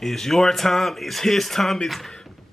It's your time. It's his time. It's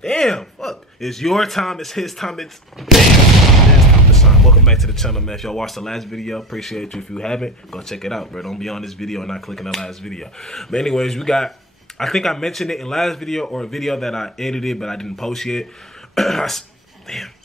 damn. Fuck. It's your time. It's his time. It's damn. Time Welcome back to the channel, man. If y'all watched the last video, appreciate you. If you haven't, go check it out, bro. Don't be on this video and not clicking the last video. But anyways, we got. I think I mentioned it in last video or a video that I edited but I didn't post yet. damn.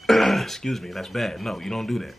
Excuse me. That's bad. No, you don't do that.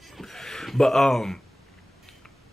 But um,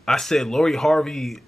I said Lori Harvey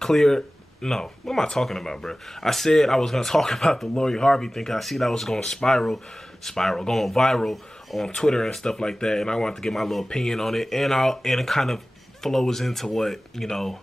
clear. No, what am I talking about, bro? I said I was gonna talk about the Lori Harvey thing. I see that was going spiral, spiral, going viral on Twitter and stuff like that, and I wanted to get my little opinion on it, and I and it kind of flows into what you know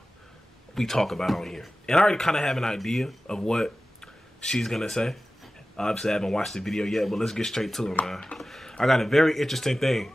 we talk about on here, and I already kind of have an idea of what she's gonna say. Obviously, I haven't watched the video yet, but let's get straight to it, man. I got a very interesting thing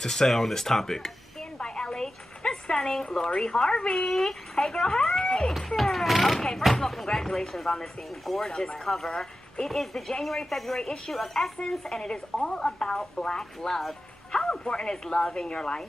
to say on this topic. In by LH, the stunning Lori Harvey. Hey, girl, hey! Okay, first of all, congratulations on this gorgeous cover. It is the January February issue of Essence, and it is all about black love. How important is love in your life?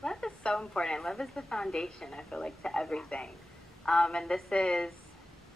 Love is so important. Love is the foundation, I feel like, to everything. Um, and this is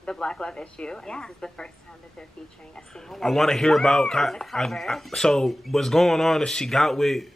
the Black Love issue. And Yeah. this is the first time that they're featuring a single woman. I want to hear about. on the I. I, so what's going on is she got with.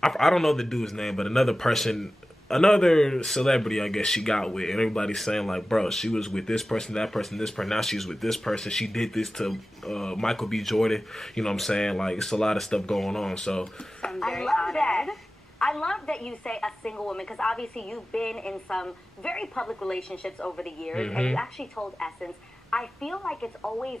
I, I don't know the dude's name, but another person, another celebrity, I guess she got with, and everybody's saying like, bro, she was with this person, that person, this person. Now she's with this person. She did this to uh, Michael B. Jordan. You know what I'm saying? Like it's a lot of stuff going on. So So I'm I very love honored. that. I love that you say a single woman because obviously you've been in some very public relationships over the years, and you actually told Essence, I feel like it's always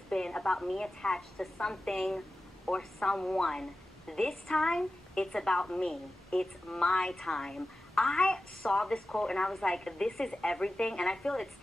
been about me attached to something or someone. This time, it's about me. It's my time. I saw this quote and I was like, this is everything, and I feel it's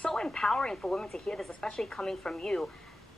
so empowering for women to hear this, especially coming from you.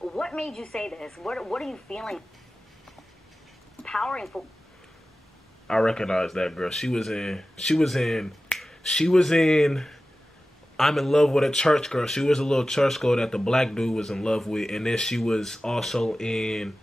What made you say this? What, what are you feeling? Empowering for I recognize that girl. She was in. She was in. She was in. I'm in love with a church girl. She was a little church girl that the black dude was in love with, and then she was also in.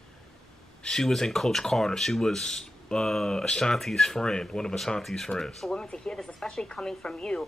She was in Coach Carter. She was uh, Ashanti's friend, one of Ashanti's friends. for women to hear this, especially coming from you.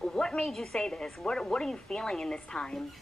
What made you say this? What What are you feeling in this time?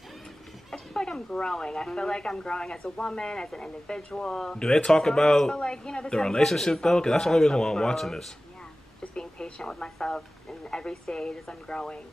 I feel like I'm growing. I feel like I'm growing as a woman, as an individual. Do they talk So about like, you know, the relationship though? Because that's the only reason why I'm watching this. Yeah, Just being patient with myself in every stage as I'm growing.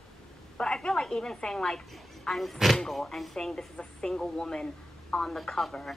but I feel like even saying like I'm single and saying this is a single woman on the cover.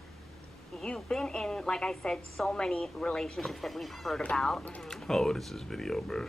You've been in, like I said, so many relationships that we've heard about. How old is this video, bro?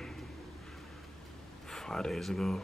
Five days ago.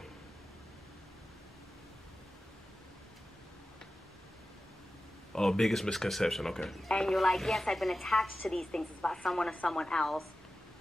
Oh, biggest misconception. Okay. and you're like, yes, I've been attached to these things. It's about someone or someone else.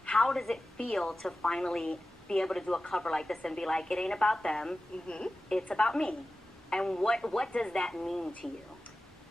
How does it feel to finally be able to do a cover like this and be like, it ain't about them, Mm-hmm. it's about me? And what what does that mean to you?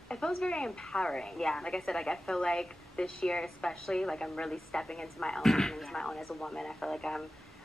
It feels very empowering. Yeah. Like I said, like I feel like this year especially, like I'm really stepping into my own, and into my own as a woman. I feel like I'm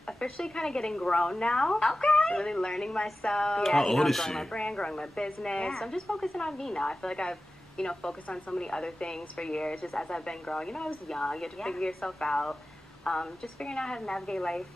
officially kind of getting grown now. Okay. Really learning myself. Yeah. How you old know, is growing she? my brand, growing my business. Yeah. So I'm just focusing on me now. I feel like I've, you know, focused on so many other things for years. Just as I've been growing, you know, I was young. You have to Yeah. figure yourself out. Um, just figuring out how to navigate life.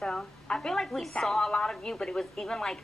So I feel like we saw a lot of you, but it was even like,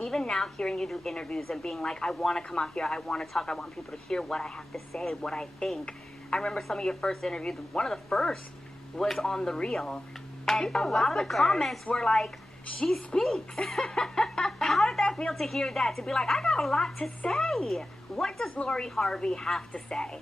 even now hearing you do interviews and being like, I want to come out here, I want to talk, I want people to hear what I have to say, what I think. I remember some of your first interviews. One of the first was on the real, and think a lot of the the comments were like, "She speaks." How did that feel to hear that? To be like, I got a lot to say. What does Lori Harvey have to say?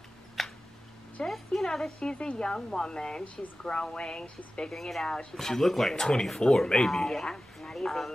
just you know that she's a young woman. She's growing. She's figuring it out. She's She looked like figure it out as a 24 maybe. guy. Yeah, not easy. um,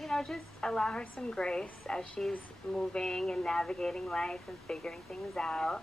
you know, just allow her some grace as she's moving and navigating life and figuring things out.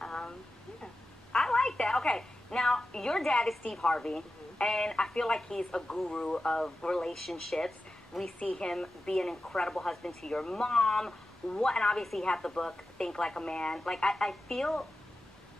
Um, yeah. I like that. Okay, now your dad is Steve Harvey, and I feel like he's a guru of relationships. We see him be an incredible husband to your mom. What, and obviously, he had the book Think Like a Man. Like, I, I feel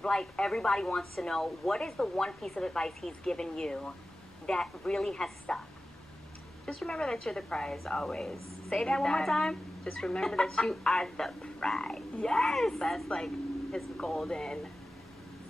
like everybody wants to know what is the one piece of advice he's given you that really has stuck. Just remember that you're the prize always. Say that one more time. Just remember that you are the prize. Yes. That's like his golden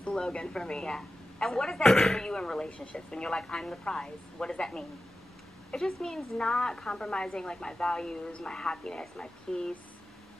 slogan for me. Yeah. And what does that mean for you in relationships when you're like, I'm the prize? What does that mean? It just means not compromising like my values, my happiness, my peace,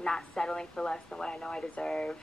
not settling for less than what I know I deserve,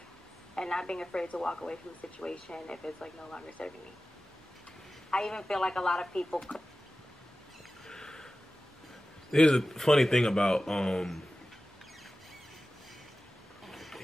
and not being afraid to walk away from the situation if it's like no longer serving me. I even feel like a lot of people. Here's a funny thing about um.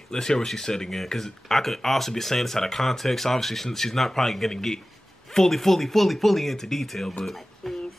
Let's hear what she said again, because I could also be saying this out of context. Obviously, she's not probably gonna get fully, fully, fully, fully into detail, but my peace.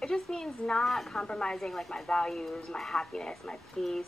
It just means not compromising like my values, my happiness, my peace,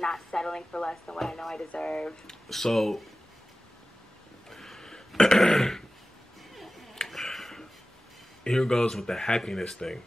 not settling for less than what I know I deserve. So here goes with the happiness thing.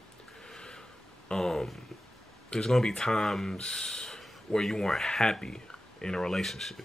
There's gonna be times where you aren't happy in a relationship.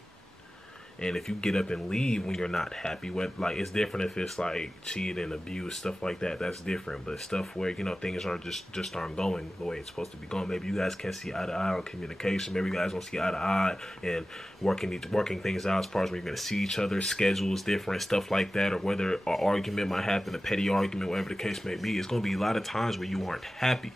And if you get up and leave when you're not happy, what like it's different if it's like cheating, abuse, stuff like that. That's different. But stuff where you know things aren't just just aren't going the way it's supposed to be going. Maybe you guys can't see eye to eye on communication. Maybe you guys don't see eye to eye and working working things out as far as when you're gonna see each other, schedules different, stuff like that, or whether an argument might happen, a petty argument, whatever the case may be. It's gonna be a lot of times where you aren't happy.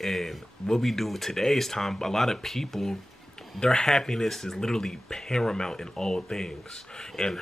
And what we do today's time, a lot of people their happiness is literally paramount in all things. And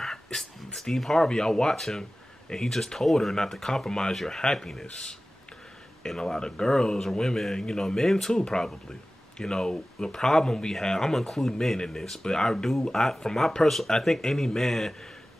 Steve Harvey, I watch him, and he just told her not to compromise your happiness. And a lot of girls or women, you know, men too, probably. You know, the problem we have. I'm gonna include men in this, but I do. I from my personal, I think any man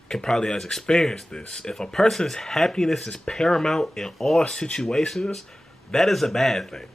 can probably has experienced this. If a person's happiness is paramount in all situations, that is a bad thing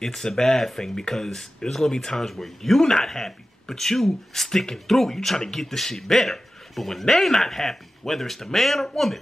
it's a bad thing because there's gonna be times where you not happy, but you sticking through. You trying to get the shit better. But when they not happy, whether it's the man or woman,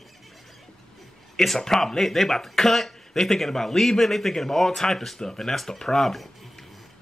it's a problem. They they about to cut. They thinking about leaving. They thinking about all type of stuff, and that's the problem.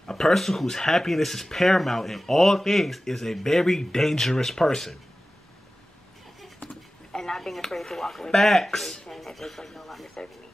A person whose happiness is paramount in all things is a very dangerous person. And not being afraid to walk away Facts. from the situation if like no longer serving me.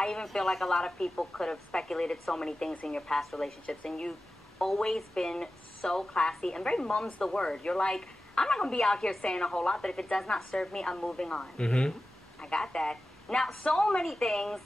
I even feel like a lot of people could have speculated so many things in your past relationships, and you've always been so classy and very mum's the word. You're like, I'm not gonna be out here saying a whole lot, but if it does not serve me, I'm moving on. Mm-hmm. I got that. Now, so many things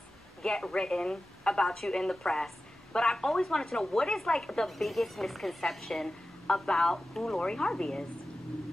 get written about you in the press, but I've always wanted to know what is like the biggest misconception about who Lori Harvey is.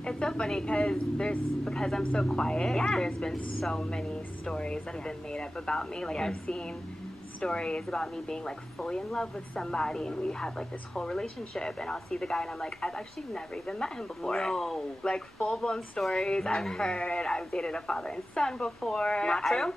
It's so funny because there's because I'm so quiet. Yeah. There's been so many stories that have Yeah. been made up about me. Like I've seen stories about me being like fully in love with somebody, and we have like this whole relationship. And I'll see the guy, and I'm like, I've actually never even met him before. No. Like full blown stories I've Mm. heard. I've dated a father and son before. Not I've- true?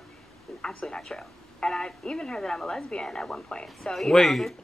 absolutely not true. And I've even heard that I'm a lesbian at one point. So you Wait. know, there's-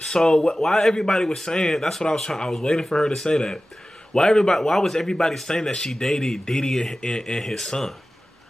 So wh- why everybody was saying that's what I was trying. I was waiting for her to say that. Why everybody? Why was everybody saying that she dated Diddy and, and, and his son,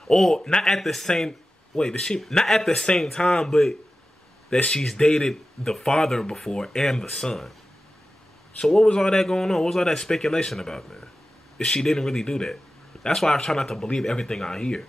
or not at the same? Wait, did she not at the same time, but that she's dated the father before and the son. So what was all that going on? What was all that speculation about, man? If she didn't really do that. That's why I try not to believe everything I hear.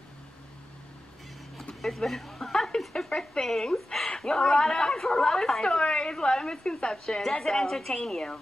It's been a lot of different things. You're a lot I've of, a lot of stories, a lot of misconceptions. Does it entertain you?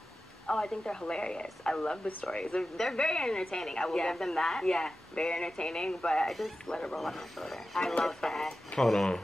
Oh, I think they're hilarious. I love the stories. They're, they're very entertaining. I will Yeah. give them that. Yeah. Very entertaining, but I just let it roll on my shoulder. I love that. Hold on.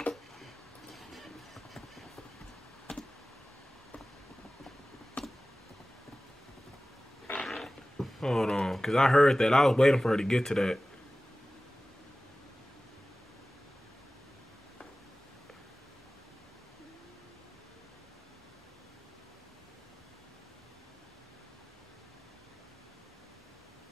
Hold on, because I heard that. I was waiting for her to get to that.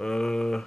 Uh,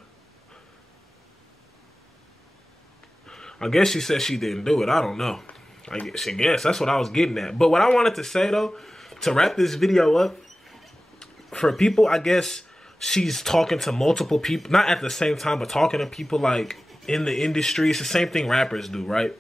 I guess she said she didn't do it. I don't know. I guess, I guess that's what I was getting at. But what I wanted to say though, to wrap this video up, for people, I guess she's talking to multiple people, not at the same time, but talking to people like in the industry. It's the same thing rappers do, right?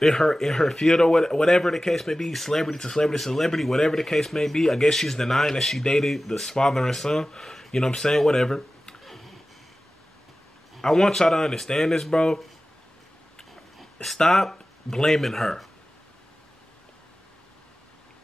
In her in her field or what, whatever the case may be, celebrity to celebrity celebrity, whatever the case may be. I guess she's denying that she dated this father and son. You know what I'm saying? Whatever. I want y'all to understand this, bro. Stop blaming her.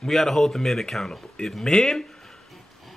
We gotta hold the men accountable. If men,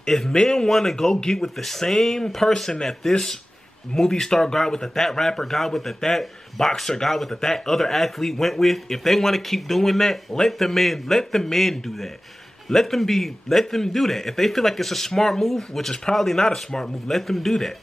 if men want to go get with the same person that this movie star got with, that that rapper got with, that that boxer got with, that that other athlete went with. If they want to keep doing that, let the men let the men do that. Let them be let them do that. If they feel like it's a smart move, which is probably not a smart move, let them do that.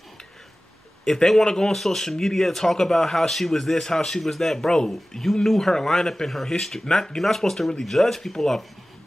If they want to go on social media talk about how she was this, how she was that, bro, you knew her lineup and her history. Not you're not supposed to really judge people off.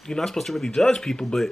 You're not supposed to really judge people, but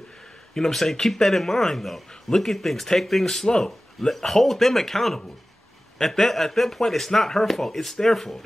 you know what I'm saying. Keep that in mind though. Look at things. Take things slow. Let, hold them accountable. At that at that point, it's not her fault. It's their fault.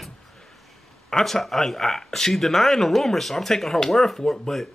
I, t- I, I she's denying the rumor, so I'm taking her word for it. But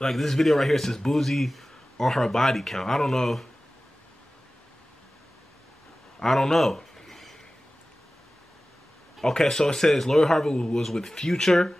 like this video right here says boozy on her body count. I don't know. I don't know. Okay, so it says Lori Harvey was with Future,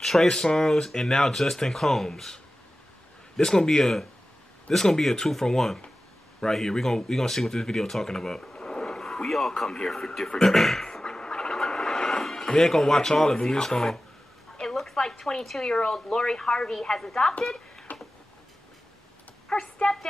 Trey Songz, and now Justin Combs. This gonna be a this gonna be a two for one right here. We're gonna we gonna see what this video talking about. We all come here for different reasons. We ain't gonna watch all of it, we just gonna It looks like 22 year old Lori Harvey has adopted her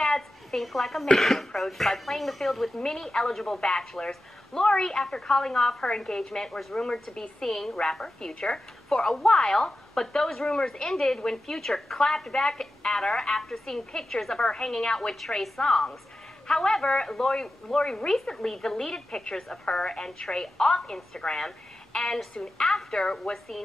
stepdad's think like a man approach by playing the field with many eligible bachelors. Lori, after calling off her engagement, was rumored to be seeing rapper Future for a while, but those rumors ended when Future clapped back at her after seeing pictures of her hanging out with Trey Songz. However, Lori, Lori recently deleted pictures of her and Trey off Instagram, and soon after was seen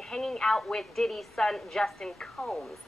hanging out with Diddy's son Justin Combs.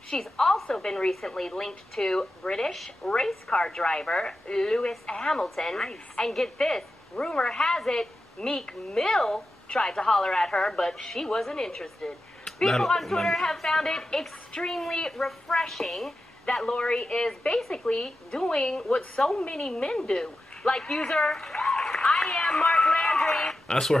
She's also been recently linked to British race car driver Lewis Hamilton. Nice. And get this, rumor has it Meek Mill tried to holler at her, but she wasn't interested. People on Twitter have found it extremely refreshing that Lori is basically doing what so many men do. Like user, I am Mark Landry. That's where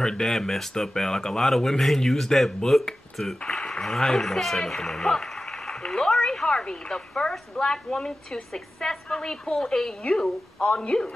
her dad messed up at. Like a lot of women use that book to. I ain't even gonna say nothing on that. Lori Harvey, the first black woman to successfully pull a U on you.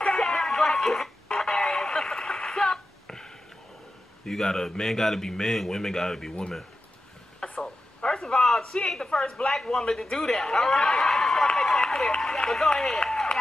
Sad black is hilarious. So, You gotta man gotta be man, women gotta be women. hustle. First of all, she ain't the first black woman to do that. All right, I just want to make that clear. But go ahead.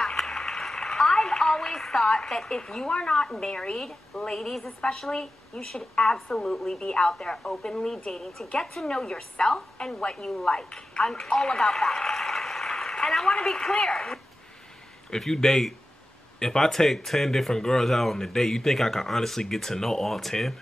Always thought that if you are not married, ladies especially, you should absolutely be out there openly dating to get to know yourself and what you like. I'm all about that. And I want to be clear. If you date, if I take ten different girls out on a date, you think I can honestly get to know all ten?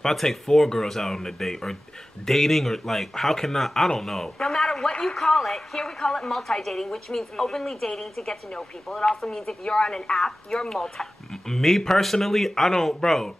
If I take four girls out on a date or dating or like, how can I? I don't know. No matter what you call it, here we call it multi-dating, which means mm-hmm. openly dating to get to know people. It also means if you're on an app, you're multi. Me personally, I don't, bro.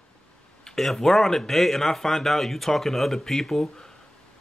If we're on a date and I find out you talking to other people,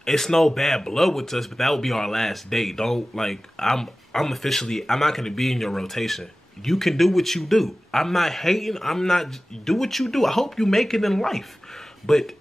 it's no bad blood with us, but that would be our last date. Don't like I'm I'm officially I'm not gonna be in your rotation. You can do what you do. I'm not hating. I'm not do what you do. I hope you make it in life. But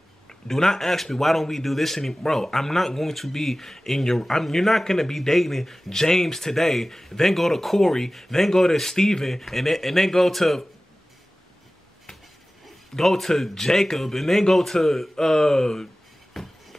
do not ask me why don't we do this anymore, bro. I'm not going to be in your. I'm. You're not gonna be dating James today, then go to Corey, then go to Steven, and then and then go to go to Jacob, and then go to uh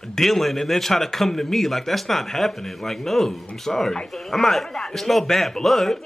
Dylan, and then try to come to me. Like that's not happening. Like no, I'm sorry. I'm not. It's no bad blood.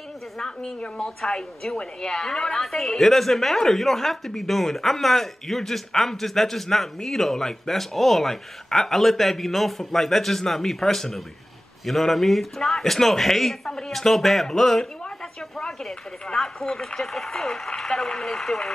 Multi-dating does not mean you're multi-doing it. Yeah, You know what I'm saying? It doesn't matter. You don't have to be doing. It. I'm not. You're just. I'm just. That's just not me though. Like that's all. Like I, I let that be known for. Like that's just not me personally. You know what I mean? not it's no hate. It's no bad blood. You are, that's your prerogative, but it's not cool to just assume that a woman is doing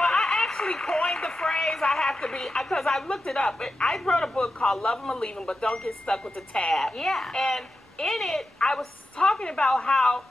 Well, I actually coined the phrase. I have to be because I looked it up. I wrote a book called "Love 'Em or Leave 'Em," but don't get stuck with the tab. Yeah. And in it, I was talking about how,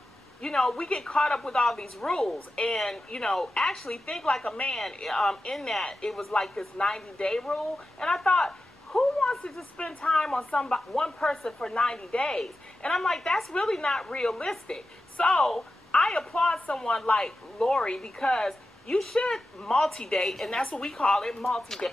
you know, we get caught up with all these rules, and you know, actually think like a man. Um, in that, it was like this 90-day rule, and I thought. Who wants to just spend time on some one person for 90 days? And I'm like, that's really not realistic. So I applaud someone like Lori because you should multi-date, and that's what we call it, multi-date.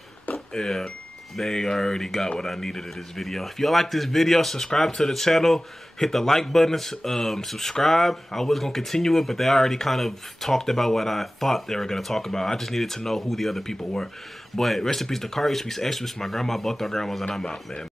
Yeah, they already got what I needed in this video. If y'all like this video, subscribe to the channel. Hit the like button. Um, subscribe. I was gonna continue it, but they already kind of talked about what I thought they were gonna talk about. I just needed to know who the other people were. But recipes, the to Kari, peace Extras, my grandma, both our grandmas, and I'm out, man.